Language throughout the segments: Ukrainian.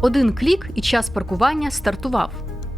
Один клік і час паркування стартував.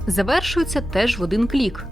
Завершується теж в один клік.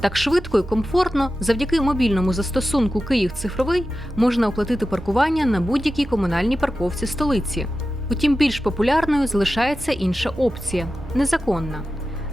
Так швидко і комфортно, завдяки мобільному застосунку Київ цифровий можна оплатити паркування на будь-якій комунальній парковці столиці. Утім, більш популярною залишається інша опція незаконна.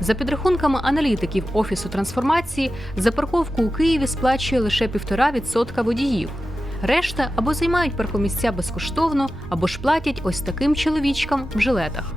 За підрахунками аналітиків Офісу трансформації, за парковку у Києві сплачує лише 1,5% водіїв. Решта або займають паркомісця безкоштовно, або ж платять ось таким чоловічкам в жилетах.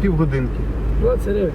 Півгодинки. 20 гривень.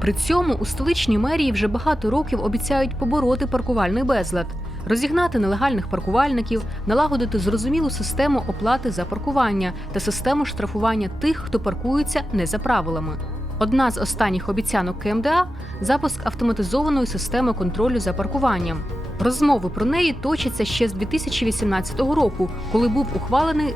При цьому у столичній мерії вже багато років обіцяють побороти паркувальний безлад, розігнати нелегальних паркувальників, налагодити зрозумілу систему оплати за паркування та систему штрафування тих, хто паркується не за правилами. Одна з останніх обіцянок КМДА запуск автоматизованої системи контролю за паркуванням. Розмови про неї точаться ще з 2018 року, коли був ухвалений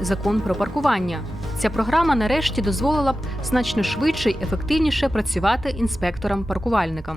закон про паркування. Ця програма нарешті дозволила б значно швидше й ефективніше працювати інспекторам-паркувальникам.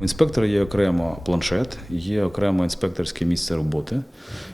У інспектора є окремо планшет, є окремо інспекторське місце роботи,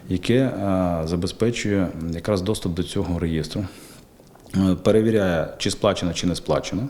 яке е, забезпечує якраз доступ до цього реєстру, Е, перевіряє, чи сплачено, чи не сплачено.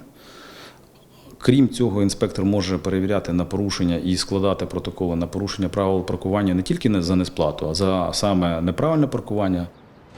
Крім цього, інспектор може перевіряти на порушення і складати протоколи на порушення правил паркування не тільки за несплату, а за саме неправильне паркування.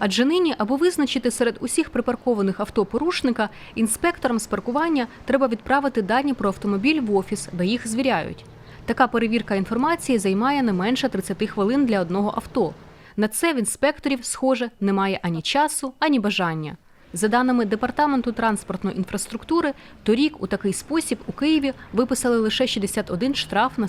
Адже нині, аби визначити серед усіх припаркованих авто порушника, інспекторам з паркування треба відправити дані про автомобіль в офіс, де їх звіряють. Така перевірка інформації займає не менше 30 хвилин для одного авто. На це в інспекторів, схоже, немає ані часу, ані бажання. За даними департаменту транспортної інфраструктури, торік у такий спосіб у Києві виписали лише 61 штраф на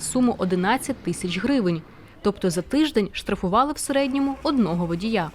суму 11 тисяч гривень. Тобто за тиждень штрафували в середньому одного водія.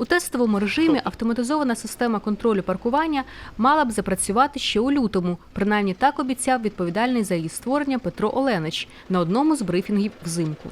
У тестовому режимі автоматизована система контролю паркування мала б запрацювати ще у лютому. Принаймні так обіцяв відповідальний за її створення Петро Оленич на одному з брифінгів взимку.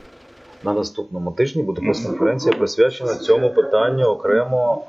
На наступному тижні буде прес-конференція присвячена цьому питанню окремо.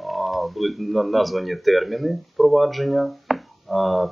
Будуть названі терміни впровадження,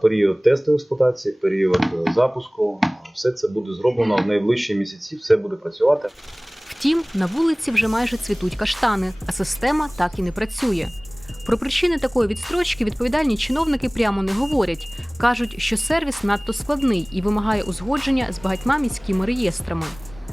період тестової експлуатації, період запуску. Все це буде зроблено в найближчі місяці. Все буде працювати. Втім, на вулиці вже майже цвітуть каштани, а система так і не працює. Про причини такої відстрочки відповідальні чиновники прямо не говорять. кажуть, що сервіс надто складний і вимагає узгодження з багатьма міськими реєстрами.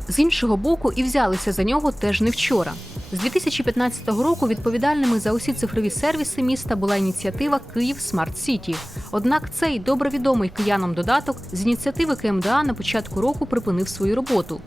З іншого боку, і взялися за нього теж не вчора. З 2015 року відповідальними за усі цифрові сервіси міста була ініціатива Київ Смарт Сіті. Однак цей добре відомий киянам додаток з ініціативи КМДА на початку року припинив свою роботу.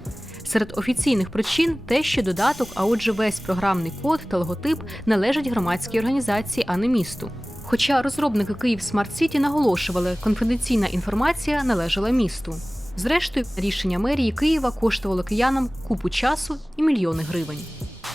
Серед офіційних причин те, що додаток, а отже, весь програмний код та логотип належать громадській організації, а не місту. Хоча розробники Київ Смарт Сіті наголошували, конфіденційна інформація належала місту. Зрештою, рішення мерії Києва коштувало киянам купу часу і мільйони гривень.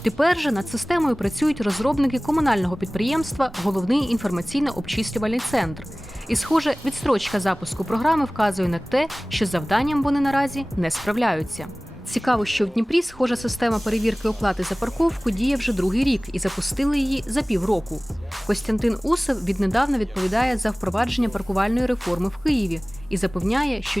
Тепер же над системою працюють розробники комунального підприємства Головний інформаційно-обчислювальний центр. І, схоже, відстрочка запуску програми вказує на те, що завданням вони наразі не справляються. Цікаво, що в Дніпрі схожа система перевірки оплати за парковку діє вже другий рік і запустили її за півроку. Костянтин Усов віднедавна відповідає за впровадження паркувальної реформи в Києві і запевняє, що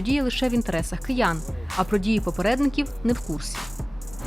діє лише в інтересах киян, а про дії попередників не в курсі.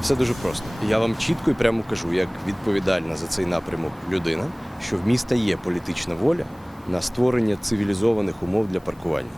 Все дуже просто. Я вам чітко і прямо кажу, як відповідальна за цей напрямок людина, що в міста є політична воля на створення цивілізованих умов для паркування,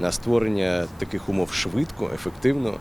на створення таких умов швидко, ефективно,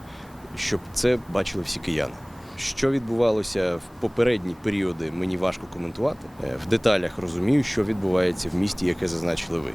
щоб це бачили всі кияни. Що відбувалося в попередні періоди, мені важко коментувати. Е, В деталях розумію, що відбувається в місті, яке зазначили ви.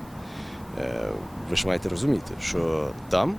Е, Ви ж маєте розуміти, що там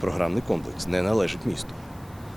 програмний комплекс не належить місту.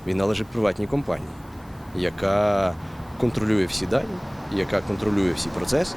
Він належить приватній компанії, яка контролює всі дані, яка контролює всі процеси.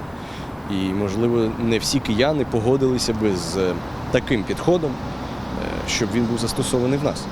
І, можливо, не всі кияни погодилися би з таким підходом, е, щоб він був застосований в нас.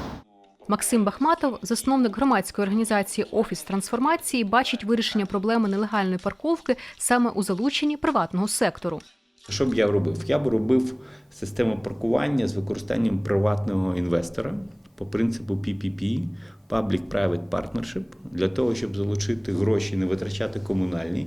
Максим Бахматов, засновник громадської організації Офіс трансформації, бачить вирішення проблеми нелегальної парковки саме у залученні приватного сектору. Що б я робив? Я б робив систему паркування з використанням приватного інвестора по принципу PPP, Public-Private Partnership, для того, щоб залучити гроші, не витрачати комунальні,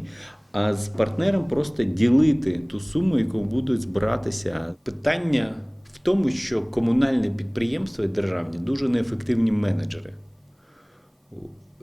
а з партнером просто ділити ту суму, яку будуть збиратися. Питання в тому, що комунальне підприємство і державні дуже неефективні менеджери.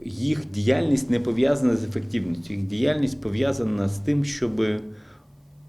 Їх діяльність не пов'язана з ефективністю, їх діяльність пов'язана з тим, щоб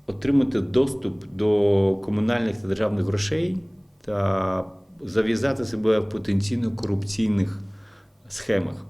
отримати доступ до комунальних та державних грошей та зав'язати себе в потенційно корупційних схемах.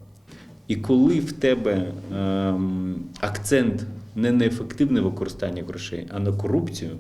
І коли в тебе ем, акцент не на ефективне використання грошей, а на корупцію,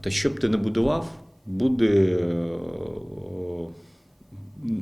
то що б ти не будував, буде е,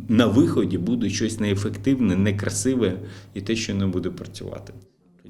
на виході буде щось неефективне, некрасиве і те, що не буде працювати.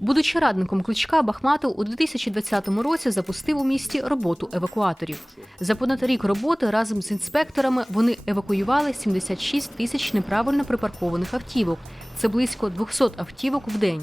Будучи радником Кличка, Бахматов у 2020 році запустив у місті роботу евакуаторів. За понад рік роботи разом з інспекторами вони евакуювали 76 тисяч неправильно припаркованих автівок. Це близько 200 автівок в день.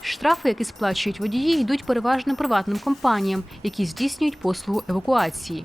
Штрафи, які сплачують водії, йдуть переважно приватним компаніям, які здійснюють послугу евакуації.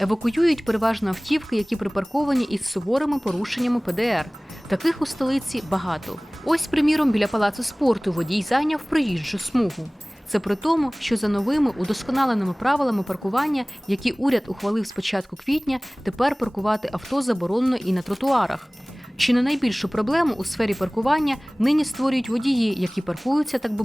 Евакуюють переважно автівки, які припарковані із суворими порушеннями ПДР. Таких у столиці багато. Ось, приміром, біля палацу спорту водій зайняв проїжджу смугу. Це при тому, що за новими удосконаленими правилами паркування, які уряд ухвалив з початку квітня, тепер паркувати авто заборонено і на тротуарах. Чи не найбільшу проблему у сфері паркування нині створюють водії, які паркуються, так би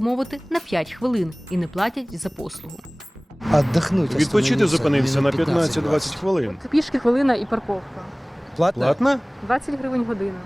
мовити, на 5 хвилин і не платять за послугу. Отдохнуть. Відпочити зупинився на 15-20 хвилин. Пішки хвилина і парковка. Платно? Платно? 20 гривень година.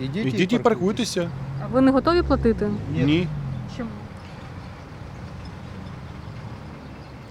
Идите, Ідіть і паркуйтеся. А ви не готові платити? Ні. Чому?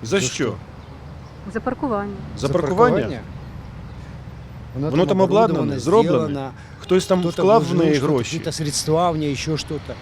За що? За паркування. За паркування? Воно там обладнане, зроблене. Хтось там вклав в неї гроші. Средства в ней, еще что-то.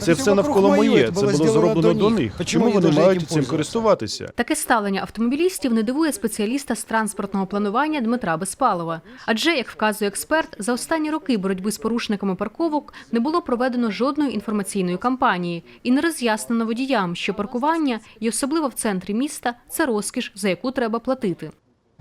Це всё все навколо вокруг моє, моє. це Це було було зроблено зроблено до до них. них. Почему Чому вони вони должны мають этим цим пользуватися? користуватися? Таке ставлення автомобілістів не дивує спеціаліста з транспортного планування Дмитра Безпалова. Адже, як вказує експерт, за останні роки боротьби з порушниками парковок не було проведено жодної інформаційної кампанії і не роз'яснено водіям, що паркування, і особливо в центрі міста, це розкіш, за яку треба платити.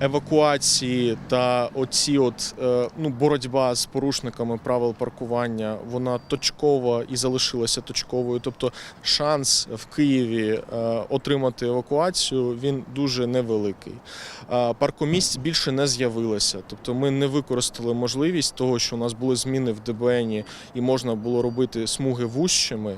евакуації та оці от е, ну боротьба з порушниками правил паркування вона точкова і залишилася точковою. Тобто шанс в Києві е, отримати евакуацію він дуже невеликий. Паркомісць більше не з'явилося. Тобто ми не використали можливість того, що у нас були зміни в ДБНі і можна було робити смуги вущими,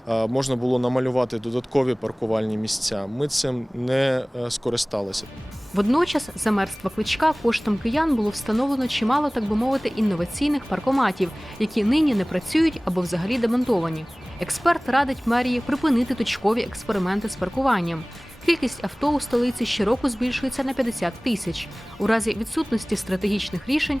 можна було намалювати додаткові паркувальні місця. Ми цим не е, скористалися. Водночас, за мерства кличка коштом киян було встановлено чимало, так би мовити, інноваційних паркоматів, які нині не працюють або взагалі демонтовані. Експерт радить мерії припинити точкові експерименти з паркуванням. Кількість авто у столиці щороку збільшується на 50 тисяч. У разі відсутності стратегічних рішень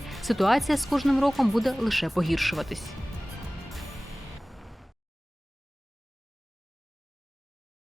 ситуація з кожним роком буде лише погіршуватись.